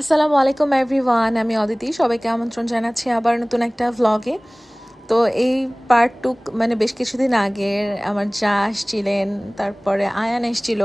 আসসালামু আলাইকুম এভরিওয়ান আমি অদিতি। সবাইকে আমন্ত্রণ জানাচ্ছি আবার নতুন একটা ভ্লগে তো এই পার্ট পার্টটুক মানে বেশ কিছুদিন আগের আমার যা আসছিলেন, তারপরে আয়ান এসছিল।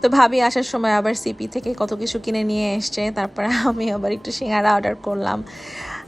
তো ভাবি আসার সময় আবার সিপি থেকে কত কিছু কিনে নিয়ে এসছে, তারপরে আমি আবার একটু সিঙ্গারা অর্ডার করলাম।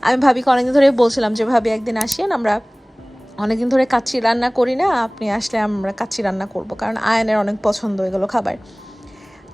আমি ভাবিকে অনেকদিন ধরে বলছিলাম যে, ভাবি, একদিন আসেন আমরা অনেকদিন ধরে কাচ্চি রান্না করি না, আপনি আসলে আমরা কাচ্চি রান্না করব। কারণ আয়নের অনেক পছন্দ এগুলো খাবার।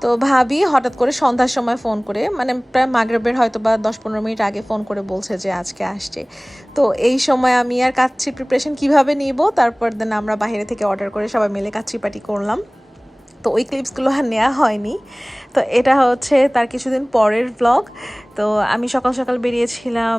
তো ভাবি হঠাৎ করে সন্ধ্যার সময় ফোন করে মানে প্রায় মাগরবের হয়তো বা দশ পনেরো মিনিট আগে ফোন করে বলছে যে আজকে আসছে। তো এই সময় আমি আর কাচ্ছি প্রিপারেশন কীভাবে নিব? তারপর দেন আমরা বাইরে থেকে অর্ডার করে সবাই মিলে কাচ্ছি পাটি করলাম। তো ওই ক্লিপসগুলো আর নেওয়া হয়নি। তো এটা হচ্ছে তার কিছুদিন পরের ব্লগ তো আমি সকাল সকাল বেরিয়েছিলাম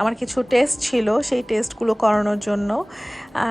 আমার কিছু টেস্ট ছিল সেই টেস্টগুলো করানোর জন্য।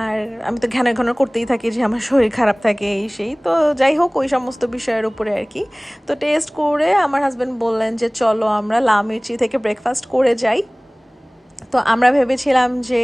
আর আমি তো ঘ্যানের ঘন করতেই থাকি যে আমার শরীর খারাপ থাকে, এই সেই। তো যাই হোক, ওই সমস্ত বিষয়ের উপরে আর কি। তো টেস্ট করে আমার হাজব্যান্ড বললেন যে, চলো আমরা লামির্চি থেকে ব্রেকফাস্ট করে যাই। তো আমরা ভেবেছিলাম যে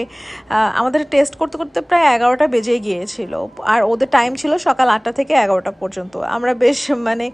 আমাদের টেস্ট করতে করতে প্রায় এগারোটা বেজে গিয়েছিল। আর ওদের টাইম ছিল সকাল আটটা থেকে এগারোটা পর্যন্ত। আমরা বেশ মানে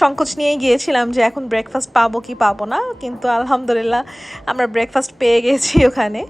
সংকোচ নিয়ে গিয়েছিলাম যে, এখন ব্রেকফাস্ট পাবো কি পাবো না। কিন্তু আলহামদুলিল্লাহ আমরা ব্রেকফাস্ট পেয়ে গেছি ওখানে।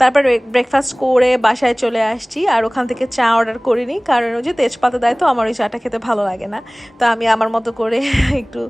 তারপর ব্রেকফাস্ট করে বাসায় চলে আসছি। আর ওখান থেকে চা অর্ডার করিনি। কারণ ওই যে তেজপাতা দেয় তো, আমার ওই চাটা খেতে ভালো লাগে না। তো আমি আমার মতো করে একটু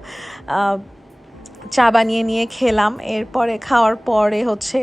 চা বানিয়ে নিয়ে খেলাম। এরপরে খাওয়ার পরে হচ্ছে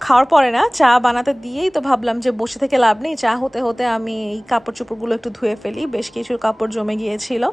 খাওয়ার পরে না, চা বানাতে দিয়েই তো ভাবলাম যে বসে থেকে লাভ নেই। চা হতে হতে আমি এই কাপড় চোপড়গুলো একটু ধুয়ে ফেলি। বেশ কিছু কাপড় জমে গিয়েছিল।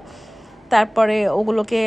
তারপরে ওগুলোকে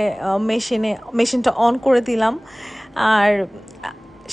মেশিনে, মেশিনটা অন করে দিলাম। আর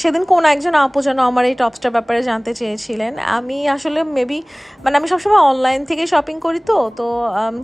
সেদিন কোন একজন আপু যেন আমার এই টপসটার ব্যাপারে জানতে চেয়েছিলেন। আমি আসলে মেবি মানে আমি সবসময় অনলাইন থেকে শপিং করি তো তো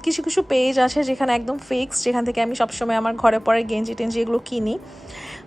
কিছু কিছু পেজ আছে যেখানে একদম ফিক্স যেখান থেকে আমি সবসময় আমার ঘরে পরে গেঞ্জি টেঞ্জি এগুলো কিনি।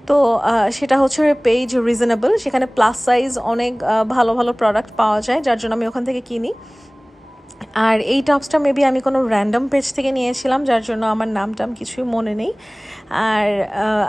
তো সেটা হচ্ছে পেজ রিজনেবল সেখানে প্লাস সাইজ অনেক ভালো ভালো প্রোডাক্ট পাওয়া যায়, যার জন্য আমি ওখান থেকে কিনি। আর এই টপসটা মেবি আমি কোনো র্যান্ডম পেজ থেকে নিয়েছিলাম, যার জন্য আমার নাম টাম কিছুই মনে নেই। আর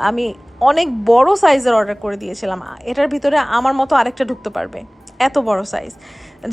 আমি অনেক বড় সাইজের অর্ডার করে দিয়েছিলাম। এটার ভিতরে আমার মতো আরেকটা ঢুকতে পারবে। এত বড় সাইজ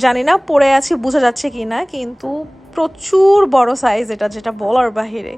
জানি না পরে আছি, বোঝা যাচ্ছে কি না কিন্তু প্রচুর বড় সাইজ এটা, যেটা বলার বাহিরে।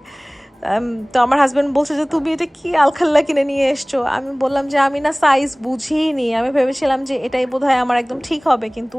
তো আমার হাজব্যান্ড বলছে যে, তুমি এটা কি আলখাল্লা কিনে নিয়ে এসছো? আমি বললাম যে, আমি না সাইজ বুঝিয়ে বুঝিনি। আমি ভেবেছিলাম যে, এটাই বোধ আমার একদম ঠিক হবে। কিন্তু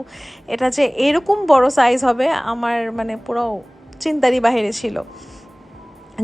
এটা যে এরকম বড় সাইজ হবে, আমার মানে পুরো চিন্তারই বাহিরে ছিল।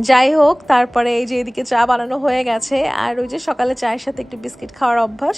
যাই হোক, তারপরে এই যে এদিকে চা বানানো হয়ে গেছে, আর ওই যে সকালে চায়ের সাথে একটু বিস্কিট খাওয়ার অভ্যাস।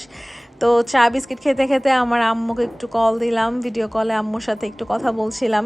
তো চা, বিস্কিট খেতে খেতে আমার আম্মুকে একটু কল দিলাম ভিডিও কলে আম্মুর সাথে একটু কথা বলছিলাম।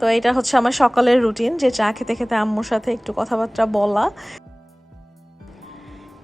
তো এটা হচ্ছে আমার সকালের রুটিন যে চা খেতে খেতে আম্মুর সাথে একটু কথাবার্তা বলা।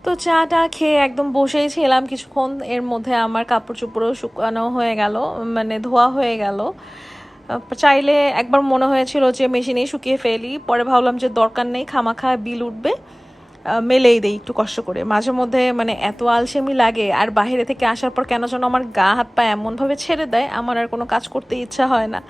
তো চাটা খেয়ে একদম বসেই ছিলাম কিছুক্ষণ। এর মধ্যে আমার কাপড় চোপড়ও শুকানো হয়ে গেল মানে ধোয়া হয়ে গেল। চাইলে একবার মনে হয়েছিল যে মেশিনেই শুকিয়ে ফেলি, পরে ভাবলাম যে দরকার নেই, খামাখা বিল উঠবে। মেলেই দেই একটু কষ্ট করে। মাঝে মধ্যে মানে এত আলসেমি লাগে আর বাহিরে থেকে আসার পর কেন যেন আমার গা, হাত, পা এমনভাবে ছেড়ে দেয়, আমার আর কোনো কাজ করতে ইচ্ছা হয় না।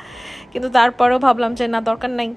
কিন্তু তারপরেও ভাবলাম যে না, দরকার নেই।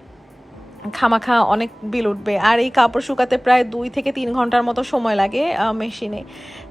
খামাখা অনেক বিল উঠবে। আর এই কাপড় শুকাতে প্রায় দুই থেকে তিন ঘণ্টার মতো সময় লাগে মেশিনে।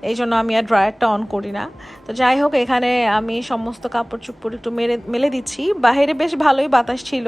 এই জন্য আমি আর ড্রায়ারটা অন করি না। তো যাই হোক, এখানে আমি সমস্ত কাপড় চুপড় একটু মেরে, মেলে দিচ্ছি। বাইরে বেশ ভালোই বাতাস ছিল।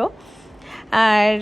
আর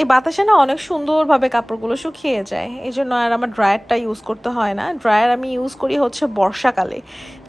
এই বাতাসে না অনেক সুন্দরভাবে কাপড়গুলো শুকিয়ে যায়। এই জন্য আর আমার ড্রায়ারটা ইউজ করতে হয় না। ড্রায়ার আমি ইউজ করি হচ্ছে বর্ষাকালে।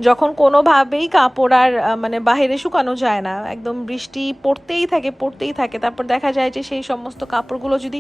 যখন কোনোভাবেই কাপড় আর মানে বাহিরে শুকানো যায় না, একদম বৃষ্টি পড়তেই থাকে পড়তেই থাকে, তারপর দেখা যায় যে সেই সমস্ত কাপড়গুলো যদি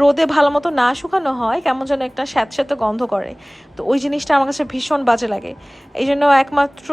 রোদে ভালো মতো না শুকানো হয়, কেমন যেন একটা স্যাঁতস্যাঁতে গন্ধ করে। তো ওই জিনিসটা আমার কাছে ভীষণ বাজে লাগে। এই জন্য একমাত্র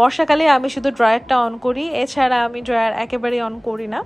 বর্ষাকালে আমি শুধু ড্রায়ারটা অন করি। এছাড়া আমি ড্রায়ার একেবারেই অন করি না।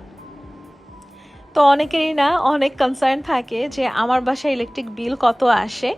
তো অনেকেরই না অনেক কনসার্ন থাকে যে আমার বাসায় ইলেকট্রিক বিল কত আসে।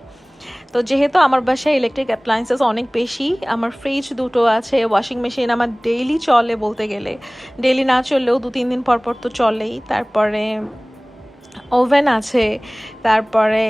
তো যেহেতু আমার বাসায় ইলেকট্রিক অ্যাপ্লায়েন্সেস অনেক বেশি, আমার ফ্রিজ দুটো আছে ওয়াশিং মেশিন আমার ডেইলি চলে বলতে গেলে। ডেইলি না চললেও দু তিন দিন পর পর তো চলেই। তারপরে ওভেন আছে, তারপরে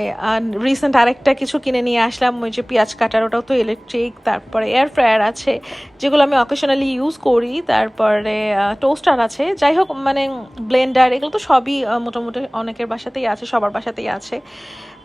রিসেন্ট আরেকটা কিছু কিনে নিয়ে আসলাম, ওই যে পেঁয়াজ কাটার, ওটাও তো ইলেকট্রিক তারপরে এয়ার ফ্রায়ার আছে, যেগুলো আমি অকেশনালি ইউজ করি, তারপরে টোস্টার আছে, যাই হোক মানে ব্লেন্ডার এগুলো তো সবই মোটামুটি অনেকের বাসাতেই আছে, সবার বাসাতেই আছে,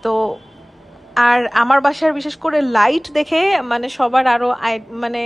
তো আর আমার বাসার বিশেষ করে লাইট দেখে মানে সবার আরও মানে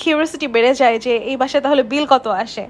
কিউরিয়াসিটি বেড়ে যায় যে, এই বাসায় তাহলে বিল কত আসে?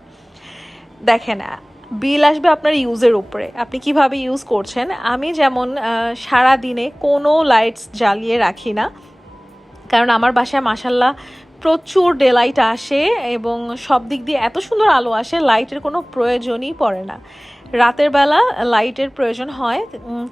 দেখেন বিল আসবে আপনার ইউজের উপরে। আপনি কীভাবে ইউজ করছেন? আমি যেমন সারা দিনে কোনো লাইটস জ্বালিয়ে রাখি না। কারণ আমার বাসায় মাসাল্লাহ প্রচুর ডেলাইট আসে এবং সব দিক দিয়ে এত সুন্দর আলো আসে লাইটের কোনো প্রয়োজনই পড়ে না। রাতের বেলা লাইটের প্রয়োজন হয়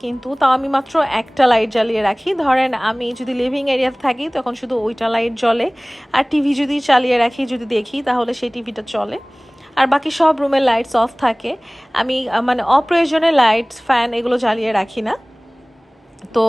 কিন্তু তাও আমি মাত্র একটা লাইট জ্বালিয়ে রাখি। ধরেন আমি যদি লিভিং এরিয়াতে থাকি, তখন শুধু ওইটা লাইট জ্বলে। আর টিভি যদি চালিয়ে রাখি, যদি দেখি, তাহলে সেই টিভিটা চলে। আর বাকি সব রুমের লাইটস অফ থাকে। আমি মানে অপ্রয়োজনে লাইটস ফ্যান এগুলো জ্বালিয়ে রাখি না। তো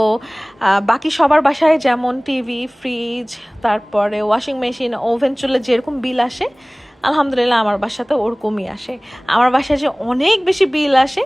বাকি সবার বাসায় যেমন টিভি ফ্রিজ তারপরে ওয়াশিং মেশিন ওভেন চুলে যেরকম বিল আসে, আলহামদুলিল্লাহ আমার বাসাতে ওরকমই আসে। আমার বাসায় যে অনেক বেশি বিল আসে,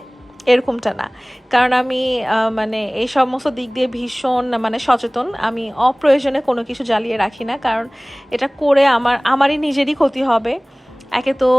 এরকমটা না। কারণ আমি মানে এই সমস্ত দিক দিয়ে ভীষণ মানে সচেতন। আমি অপ্রয়োজনে কোনো কিছু জ্বালিয়ে রাখি না, কারণ এটা করে আমার, আমারই নিজেরই ক্ষতি হবে। একে তো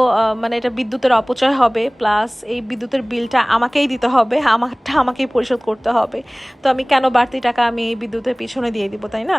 মানে এটা বিদ্যুতের অপচয় হবে প্লাস এই বিদ্যুতের বিলটা আমাকেই দিতে হবে, আমারটা আমাকেই পরিশোধ করতে হবে। তো আমি কেন বাড়তি টাকা আমি এই বিদ্যুতের পিছনে দিয়ে দিব, তাই না?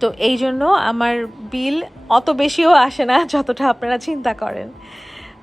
তো এই জন্য আমার বিল অত বেশিও আসে না, যতটা আপনারা চিন্তা করেন।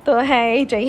তো হ্যাঁ এইটাই।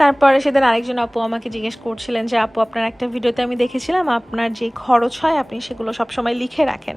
তারপরে সেদিন আরেকজন আপু আমাকে জিজ্ঞেস করছিলেন যে, আপু, আপনার একটা ভিডিওতে আমি দেখেছিলাম আপনার যে খরচ হয়, আপনি সেগুলো সবসময় লিখে রাখেন।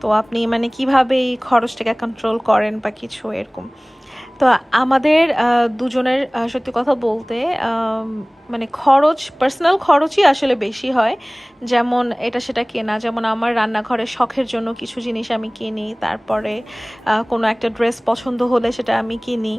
তো আপনি মানে কীভাবে এই খরচটাকে কন্ট্রোল করেন বা কিছু এরকম? তো আমাদের দুজনের সত্যি কথা বলতে মানে খরচ পার্সোনাল খরচই আসলে বেশি হয়। যেমন এটা সেটা কেনা, যেমন আমার রান্নাঘরে শখের জন্য কিছু জিনিস আমি কিনি, তারপরে কোনো একটা ড্রেস পছন্দ হলে সেটা আমি কিনি।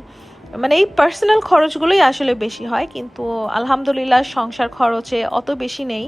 মানে এই পার্সোনাল খরচগুলোই আসলে বেশি হয়, কিন্তু আলহামদুলিল্লাহ সংসার খরচে অত বেশি নেই।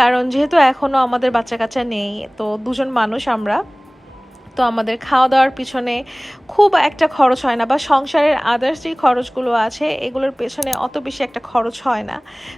কারণ যেহেতু এখনও আমাদের বাচ্চা কাচ্চা নেই, তো দুজন মানুষ আমরা, তো আমাদের খাওয়া দাওয়ার পিছনে খুব একটা খরচ হয় না বা সংসারের আদার্স যে খরচগুলো আছে, এগুলোর পেছনে অত বেশি একটা খরচ হয় না।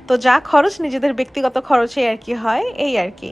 তো যা খরচ নিজেদের ব্যক্তিগত খরচে আর কি হয়, এই আর কি।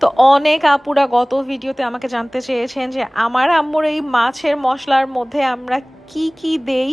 তো অনেক আপুরা গত ভিডিওতে আমাকে জানতে চেয়েছেন যে, আমার আম্মুর এই মাছের মশলার মধ্যে আমরা কি কি দেই?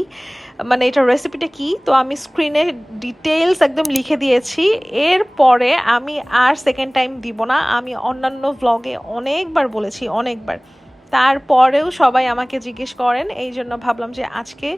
মানে এটা রেসিপিটা কি? তো আমি স্ক্রিনে ডিটেলস একদম লিখে দিয়েছি। এরপরে আমি আর সেকেন্ড টাইম দিব না। আমি অন্যান্য ভ্লগে অনেকবার বলেছি, অনেকবার। তারপরেও সবাই আমাকে জিজ্ঞেস করেন, এই জন্য ভাবলাম যে আজকে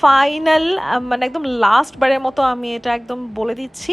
ফাইনাল মানে একদম লাস্ট বারের মতো আমি এটা একদম বলে দিচ্ছি।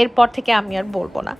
এরপর থেকে আমি আর বলব না।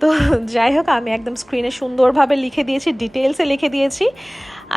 তো যাই হোক, আমি একদম স্ক্রিনে সুন্দরভাবে লিখে দিয়েছি ডিটেলসে লিখে দিয়েছি।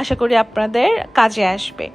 আশা করি আপনাদের কাজে আসবে।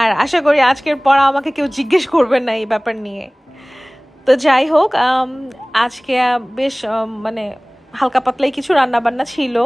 আর আশা করি আজকের পর আমাকে কেউ জিজ্ঞেস করবেন না এই ব্যাপার নিয়ে। তো যাই হোক আজকে বেশ মানে হালকা পাতলাই কিছু রান্না বান্না ছিল।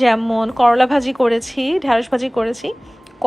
যেমন করলা ভাজি করেছি ঢ্যাঁড়স ভাজি করেছি।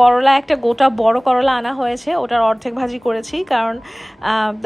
করলা, একটা গোটা বড় করলা আনা হয়েছে, ওটার অর্ধেক ভাজি করেছি, কারণ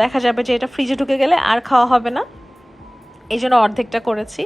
দেখা যাবে যে এটা ফ্রিজে ঢুকে গেলে আর খাওয়া হবে না। এই জন্য অর্ধেকটা করেছি।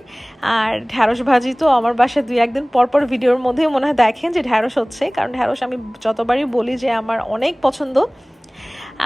আর ঢ্যাঁড়স ভাজি তো আমার বাসায় দুই একদিন পর পর ভিডিওর মধ্যেই মনে হয় দেখেন যে ঢ্যাঁড়স হচ্ছে, কারণ ঢ্যাঁড়স আমি যতবারই বলি যে আমার অনেক পছন্দ।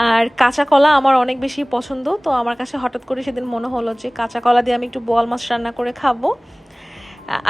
আর কাঁচা কলা আমার অনেক বেশি পছন্দ, তো আমার কাছে হঠাৎ করে সেদিন মনে হলো যে কাঁচা কলা দিয়ে আমি একটু বোয়াল মাছ রান্না করে খাব।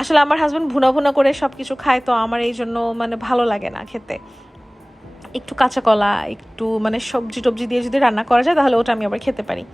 আসলে আমার হাজব্যান্ড ভুনা ভুনা করে সব কিছু খায়, তো আমার এই জন্য মানে ভালো লাগে না খেতে। একটু কাঁচা কলা, একটু মানে সবজি টবজি দিয়ে যদি রান্না করা যায়, তাহলে ওটা আমি আবার খেতে পারি।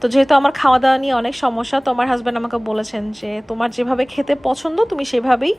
তো যেহেতু আমার খাওয়া দাওয়া নিয়ে অনেক সমস্যা, তো আমার হাজব্যান্ড আমাকে বলেছেন যে, তোমার যেভাবে খেতে পছন্দ, তুমি সেভাবেই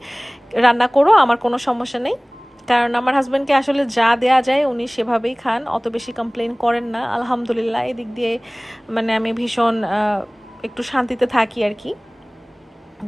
রান্না করো, আমার কোনো সমস্যা নেই। কারণ আমার হাজব্যান্ডকে আসলে যা দেয়া যায়, উনি সেভাবেই খান, অত বেশি কমপ্লেন করেন না। আলহামদুলিল্লাহ, এদিক দিয়ে মানে আমি ভীষণ একটু শান্তিতে থাকি আর কি।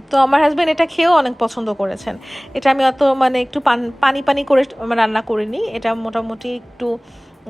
তো আমার হাজব্যান্ড এটা খেয়েও অনেক পছন্দ করেছেন। এটা আমি অত মানে একটু পান- পানি করে রান্না করিনি। এটা মোটামুটি একটু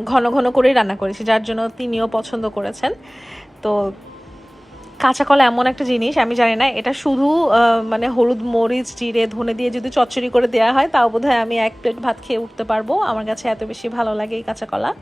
ঘন ঘন করেই রান্না করেছি, যার জন্য তিনিও পছন্দ করেছেন। তো কাঁচা কলা এমন একটা জিনিস, আমি জানি না, এটা শুধু মানে হলুদ, মরিচ, জিরে, ধনে দিয়ে যদি চচ্চড়ি করে দেওয়া হয়, তাও বোধহয় আমি এক প্লেট ভাত খেয়ে উঠতে পারব। আমার কাছে এত বেশি ভালো লাগে এই কাঁচা কলা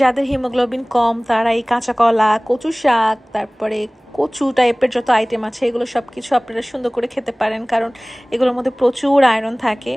যাদের হিমোগ্লোবিন কম, তারা এই কাঁচা কলা, কচু শাক, তারপরে কচু টাইপের যত আইটেম আছে, এগুলো সব কিছু আপনারা সুন্দর করে খেতে পারেন। কারণ এগুলোর মধ্যে প্রচুর আয়রন থাকে।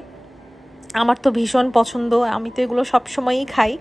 আমার তো ভীষণ পছন্দ। আমি তো এগুলো সবসময়ই খাই।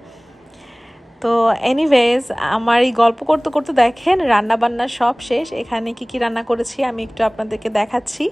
তো এনিওয়েজ আমার এই গল্প করতে করতে দেখেন রান্না বান্না সব শেষ। এখানে কি কি রান্না করেছি, আমি একটু আপনাদেরকে দেখাচ্ছি।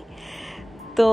তো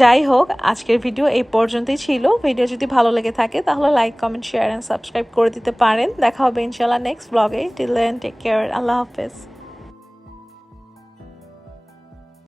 যাই হোক, আজকের ভিডিও এই পর্যন্তই ছিল। ভিডিও যদি ভালো লেগে থাকে, তাহলে like comment share and subscribe করে দিতে পারেন। দেখা হবে ইনশাল্লাহ নেক্সট ব্লগে টিল দেন টেক কেয়ার আল্লাহ হাফেজ।